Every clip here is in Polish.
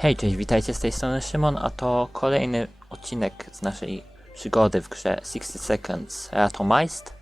Hej, cześć, witajcie z tej strony Szymon, a to kolejny odcinek z naszej przygody w grze 60 Seconds Atomized.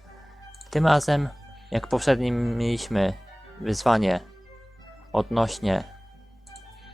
Tym razem, jak poprzednim mieliśmy wyzwanie odnośnie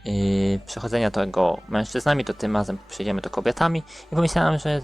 yy, przechodzenia tego mężczyznami, to tym razem przejdziemy to kobietami i pomyślałem, że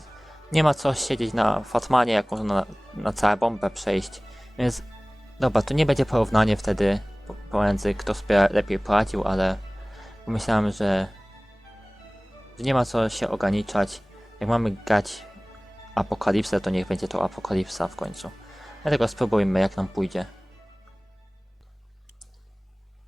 nie ma co siedzieć na Fatmanie, jak można na, na całą bombę przejść, więc dobra, to nie będzie porównanie wtedy po- pomiędzy kto lepiej poradził, ale pomyślałem, że, nie ma co się ograniczać. Jak mamy grać apokalipsę, to niech będzie to apokalipsa w końcu. Dlatego spróbujmy, jak nam pójdzie.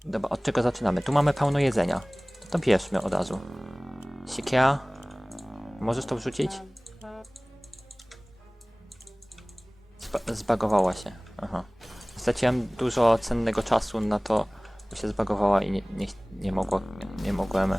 Dobra, od czego zaczynamy? Tu mamy pełno jedzenia. To, to bierzmy od razu. Siekiera. Możesz to wrzucić? Zba zbagowała się. Aha. Straciłem dużo cennego czasu na to, się zbagowała i nie, nie, nie, mogło, nie mogłem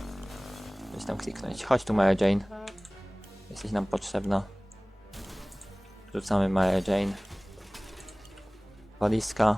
coś tam kliknąć. Chodź tu Mary Jane. Jesteś nam potrzebna. Rzucamy Mary Jane. Walizka.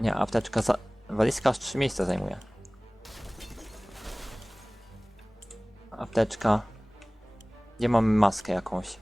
Nie, apteczka za... Walizka aż 3 miejsca zajmuje. Apteczka. Gdzie mamy maskę jakąś?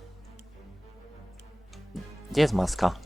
Gdzie jest maska?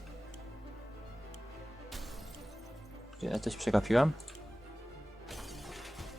Ja coś przegapiłem?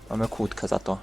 Mamy kłódkę za to.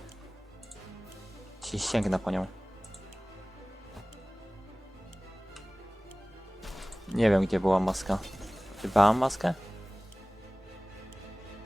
Ci sięgnę po nią. Nie wiem gdzie była maska. Czy brałam maskę?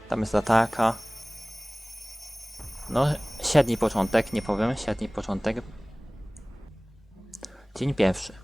Tam jest latarka. No, średni początek, nie powiem, średni początek. Dzień pierwszy.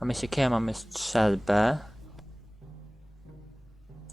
Mamy siekierę, mamy strzelbę.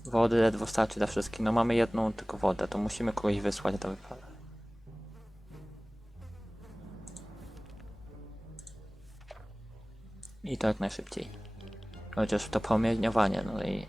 Wody ledwo starczy dla wszystkich. No mamy jedną tylko wodę, to musimy kogoś wysłać do wyprawy. I to jak najszybciej. Chociaż to promieniowanie, no i...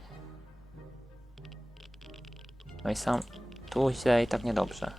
No i sam... Tu źle i tak niedobrze.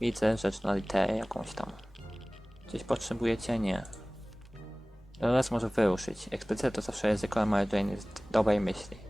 Widzę rzecz na literę jakąś tam. Coś potrzebujecie? Nie. Teraz może wyruszyć. Ekspedycja to zawsze ryzyko, a Mary Jane jest dobrej myśli.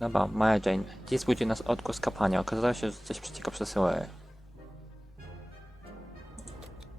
Dobra, Mary Jane. Dziś budzi nas odgłos kapania. Okazało się, że coś przecieka przez rurę.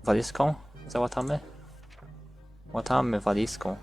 Walizką? Załatamy? Łatamy walizką.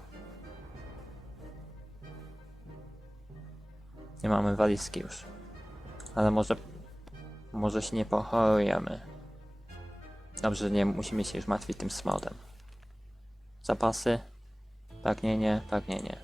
Nie mamy walizki już. Ale może... Może się nie pochorujemy. Dobrze, nie musimy się już martwić tym smrodem. Zapasy. Pragnienie, pragnienie.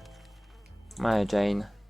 Mary Jane.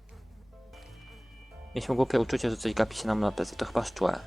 Mieliśmy głupie uczucie, że coś gapi się nam na plecy. To chyba szczurę.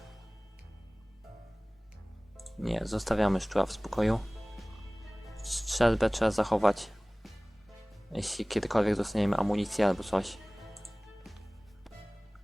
Nie, zostawiamy szczura w spokoju. Strzelbę trzeba zachować. Jeśli kiedykolwiek dostaniemy amunicję albo coś.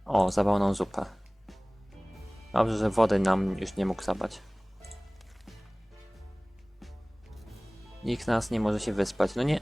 O, zabrał nam zupę. Dobrze, że wody nam już nie mógł zabrać. Nikt nas nie może się wyspać. No nie.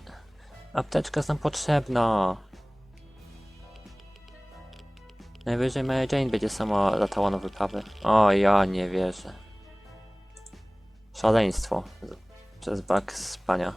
Apteczka jest nam potrzebna. Najwyżej Mary Jane będzie sama latała na wyprawy. O, ja nie wierzę. Szaleństwo. Przez brak spania.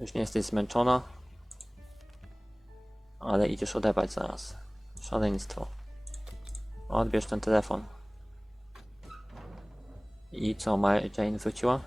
Już nie jesteś zmęczona. Ale idziesz odebrać zaraz. Szaleństwo. Odbierz ten telefon. I co, Mary Jane wróciła?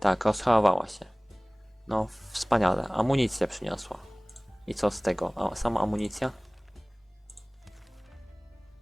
Tak, rozchorowała się. No, wspaniale. Amunicję przyniosła. I co z tego? A, sama amunicja?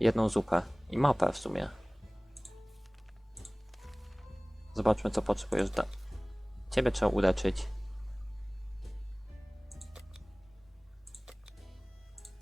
Jedną zupę. I mapę w sumie. Zobaczmy, co potrzebujesz. Da Ciebie trzeba uleczyć.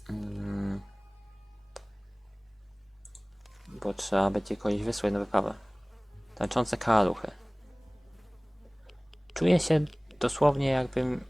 Mm. Bo trzeba będzie kogoś wysłać na wyprawę. Tańczące karaluchy. Czuję się dosłownie jakbym...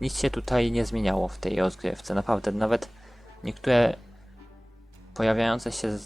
Nic się tutaj nie zmieniało w tej rozgrywce. Naprawdę, nawet niektóre pojawiające się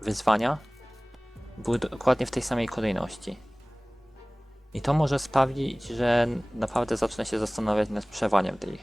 wyzwania były dokładnie w tej samej kolejności. I to może sprawić, że naprawdę zacznę się zastanawiać nad przewaniem tej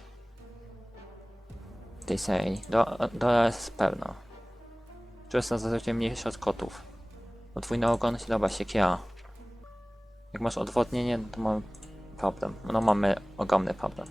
tej serii. Do, do jest pewna. Które są zazwyczaj mniejsze od kotów. Podwójny ogon się dobra, siekiera. Jak masz odwodnienie, to mamy problem. No mamy ogromny problem.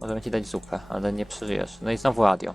Możemy ci dać zupę, ale nie przeżyjesz. No i znowu radio.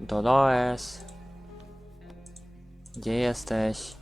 Dolores. Gdzie jesteś?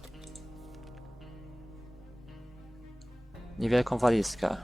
Niewielką walizkę.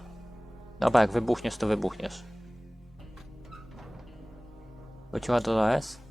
Dobra, jak wybuchniesz, to wybuchniesz. Wróciła Dolores?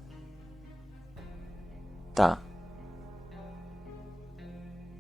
Ta.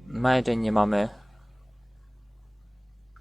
Jane nie mamy.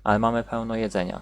Ale mamy pełno jedzenia.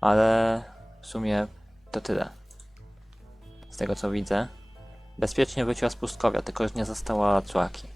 Ale w sumie to tyle. Z tego co widzę. Bezpiecznie wróciła z pustkowia, tylko już nie została człaki.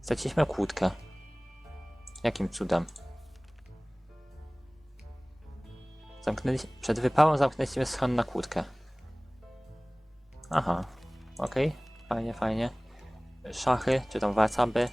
Straciliśmy kłódkę. Jakim cudem? Zamknęliśmy, przed wypałą zamknęliśmy schron na kłódkę. Aha, okej, fajnie, fajnie. Szachy, czy tam warcaby,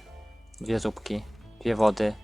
dwie zupki, dwie wody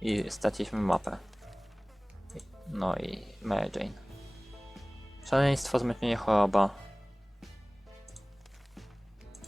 i straciliśmy mapę. No i Mary Jane. Szaleństwo, zmęczenie, choroba.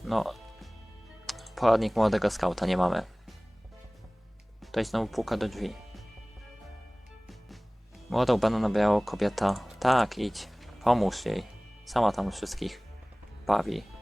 No, poradnik młodego skauta nie mamy. Ktoś znowu puka do drzwi. Młoda ubrana na biało kobieta. Tak, idź. Pomóż jej. Sama tam wszystkich bawi.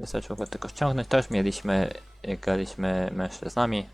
Wystarczyło go tylko ściągnąć. To już mieliśmy, jak graliśmy mężczyznami.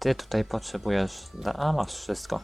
Ty tutaj potrzebujesz... A, masz wszystko.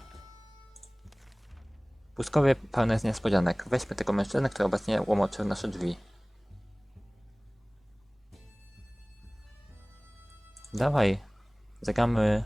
Pustkowie pełne jest niespodzianek. Weźmy tego mężczyznę, który obecnie łomoczył nasze drzwi. Dawaj, zagramy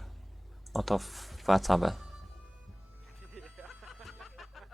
oto w Wacabę.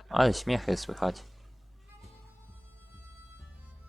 Ale śmiechy słychać.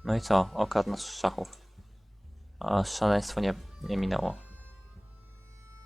No i co? Okradł nas z szachów. A szaleństwo nie, nie minęło.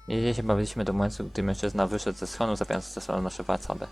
Jedzie się bawiliśmy do momentu, gdy mężczyzna wyszedł ze schronu, zabierając ze sobą nasze Wacaby.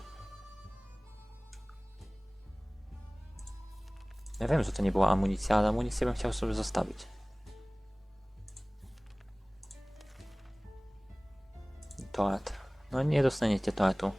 Ja wiem, że to nie była amunicja, ale amunicję bym chciał sobie zostawić. Toalet. No nie dostaniecie toaletu.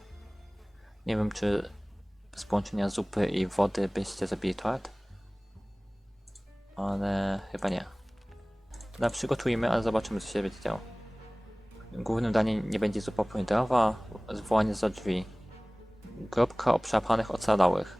Nie wiem, czy z połączenia zupy i wody byście zabili toalet. Ale chyba nie. No przygotujmy, ale zobaczymy co się będzie działo. Głównym daniem nie będzie zupa pomidorowa, zwołanie za drzwi. Grupka obszapanych ocalałych.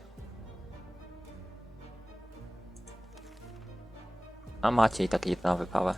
A macie i tak idziemy na wyprawę.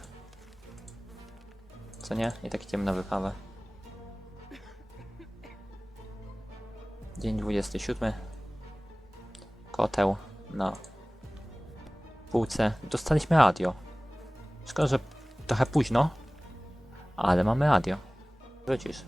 Co nie? I tak idziemy na wyprawę. Dzień 27. Koteł na półce. Dostaliśmy radio. Szkoda, że trochę późno, ale mamy radio. Wrócisz.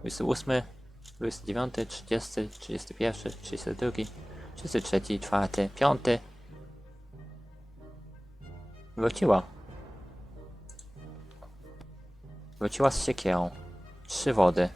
28, 29, 30, 31, 32, 33, 4, 5. Wróciła. Wróciła z siekierą. Trzy wody.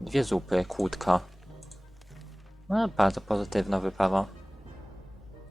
Dwie zupy, kłódka. No, bardzo pozytywna wyprawa.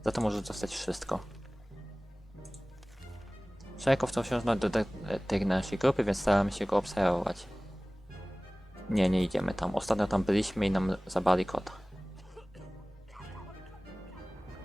Za to może dostać wszystko. Szajkow to wciąż do te- tej naszej grupy, więc staramy się go obserwować. Nie, nie idziemy tam. Ostatnio tam byliśmy i nam zabali kota.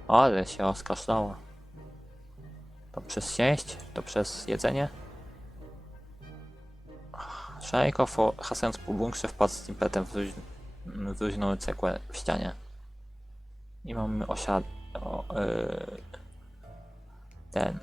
Ale się oskaszlała. To przez sieść? To przez jedzenie? Szajkow hasając po bunkrze wpadł z impetem w, w luźną cegłę w ścianie. I mamy osiad... O, yy, ten.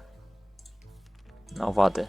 Owady.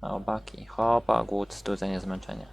Obaki. Chopa, głód, studzenie, zmęczenie.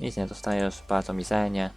Nic nie dostajesz, bardzo mizernie.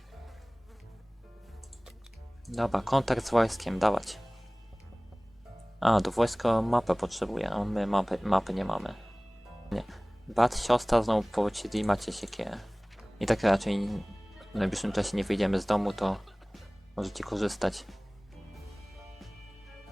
Dobra, kontakt z wojskiem, dawać. A, do wojska mapę potrzebuje, a my mapy, mapy nie mamy. Nie. Brat, siostra znowu powrócili macie siekierę. I tak raczej w najbliższym czasie nie wyjdziemy z domu, to możecie korzystać.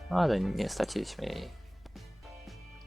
Ale nie straciliśmy jej.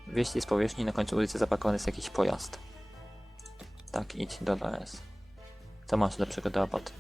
Wieści z powierzchni na końcu ulicy zapakowany jest jakiś pojazd. Tak, idź do LS. Co masz lepszego do roboty?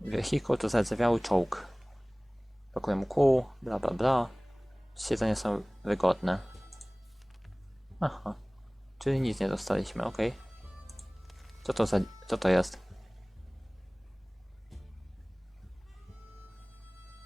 Wehikuł to zardzewiały czołg. Pakuję kół, bla bla bla. Siedzenia są wygodne. Aha. Czyli nic nie dostaliśmy, ok. Co to za... co to jest?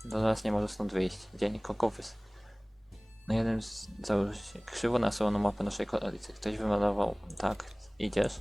Do nas nie może stąd wyjść. Dzień kokowys. Na jednym z założy się krzywo narysowaną mapę naszej koalicji. Ktoś wymalował. Tak, idziesz.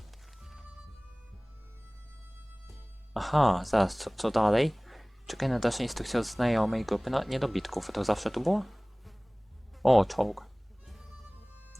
Aha, zaraz, co, co dalej? Czekaj na dalsze instrukcje od znajomej grupy na niedobitków. To zawsze tu było? O, czołg.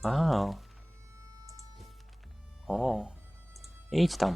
Wow. O. Idź tam.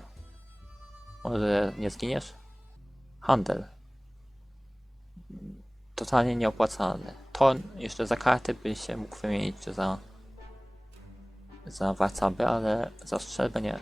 Może nie zginiesz? Handel. Totalnie nieopłacalny. To jeszcze za karty by się mógł wymienić, czy za za warcaby, ale za strzelbę nie.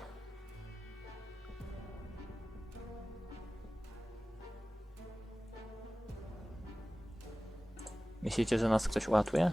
Myślicie, że nas ktoś uratuje?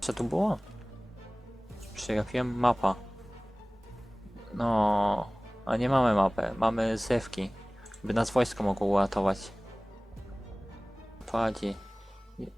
Co tu było? Przegapiłem mapa. No, a nie mamy mapy, mamy zewki. By nas wojsko mogło uratować. Prowadzi.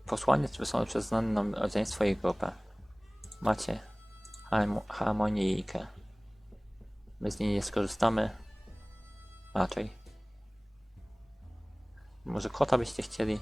Posłaniec wysłany przez znany nam rodzeństwo i grupę. Macie harmo harmonijkę. My z niej nie skorzystamy. Raczej. Może kota byście chcieli?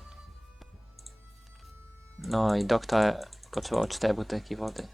No i doktor potrzebował 4 butelki wody.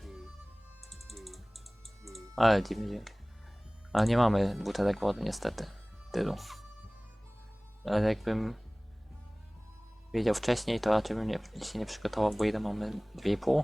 Ale dziwny dźwięk. Ale nie mamy butelek wody niestety. Tylu. Ale jakbym wiedział wcześniej, to raczej bym nie, się nie przygotował, bo ile mamy? 2,5?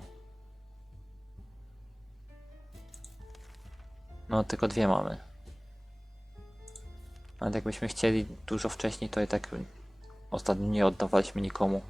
No tylko dwie mamy. Ale jakbyśmy chcieli dużo wcześniej, to i tak ostatnio nie oddawaliśmy nikomu.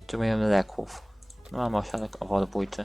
Potrzebujemy leków. No mamy osiadek owolbójczy.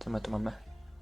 Co my tu mamy?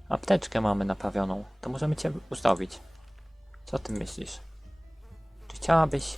Apteczkę mamy naprawioną. To możemy cię uzdrowić. Co ty myślisz? Czy chciałabyś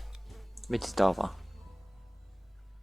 być zdrowa?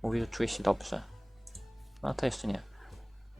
Mówi, że czuje się dobrze. No to jeszcze nie.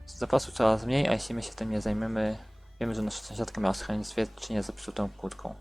Z zapasu coraz mniej, a jeśli my się tym nie zajmiemy, wiemy, że nasza sąsiadka miała schronienie zepsutą kłódką.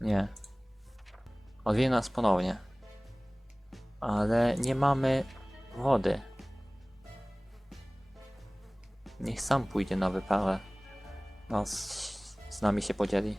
Nie. Odwiedzi nas ponownie. Ale nie mamy wody. Niech sam pójdzie na wyprawę. No, z nami się podzieli.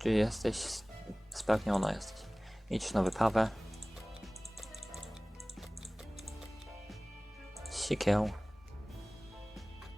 Czy jesteś spragniona jesteś? Idź na wyprawę. Siekieł.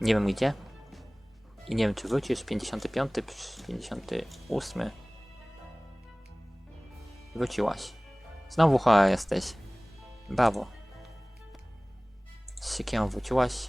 Nie wiem gdzie. I nie wiem czy wrócisz 55, 58. Wróciłaś. Znowu chora jesteś. Brawo. Z siekierą wróciłaś.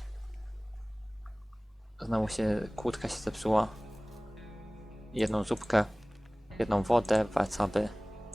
Znowu się kłódka się zepsuła. Jedną zupkę, jedną wodę, warcaby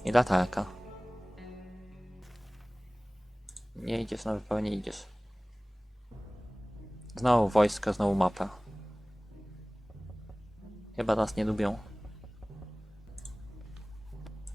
i latarka. Nie idziesz na wyprawę, nie idziesz. Znowu wojsko, znowu mapa. Chyba nas nie lubią.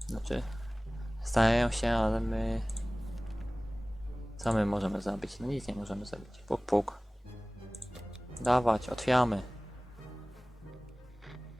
Znaczy, starają się, ale my... Co my możemy zrobić? No nic nie możemy zrobić. Puk, puk. Dawać, otwieramy.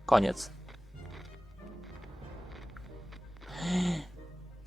Koniec.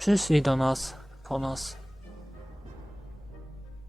Przyszli do nas, po nas.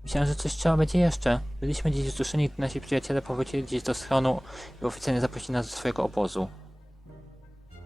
Myślałem, że coś trzeba będzie jeszcze. Byliśmy gdzieś zduszeni, gdy nasi przyjaciele powrócili gdzieś do schronu i oficjalnie zaprosili nas do swojego obozu.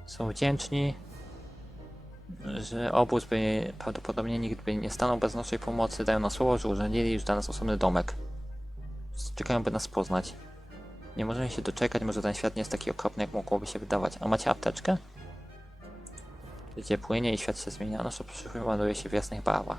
Są wdzięczni, że obóz by prawdopodobnie nikt by nie stanął bez naszej pomocy. Dają nam słowo, że urządzili już dla nas osobny domek. Czekają, by nas poznać. Nie możemy się doczekać, może ten świat nie jest taki okropny, jak mogłoby się wydawać. A macie apteczkę? Życie płynie i świat się zmienia, nasza przyszłość maluje się w jasnych barwach.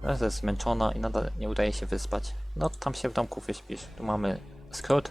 Teraz jest zmęczona i nadal nie udaje się wyspać. No tam się w domku wyśpisz. Tu mamy skrót.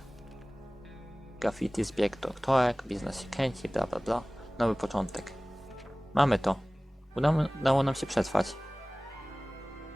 Graffiti, zbieg doktorek, biznes się kręci, bla bla bla. Nowy początek. Mamy to. Udało, udało nam się przetrwać.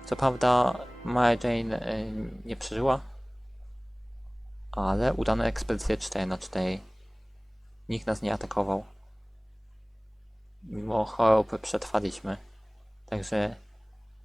Co prawda Mary Jane y, nie przeżyła, ale udane ekspedycje 4 na 4 Nikt nas nie atakował. Mimo chorób przetrwaliśmy. Także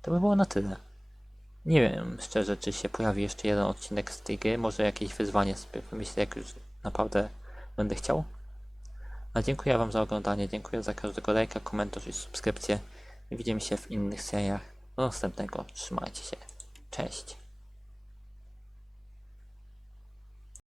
to by było na tyle. Nie wiem szczerze, czy się pojawi jeszcze jeden odcinek z tej gry. Może jakieś wyzwanie sobie wymyślę, jak już naprawdę będę chciał. A dziękuję Wam za oglądanie, dziękuję za każdego lajka, komentarz i subskrypcję. Widzimy się w innych seriach. Do następnego. Trzymajcie się. Cześć.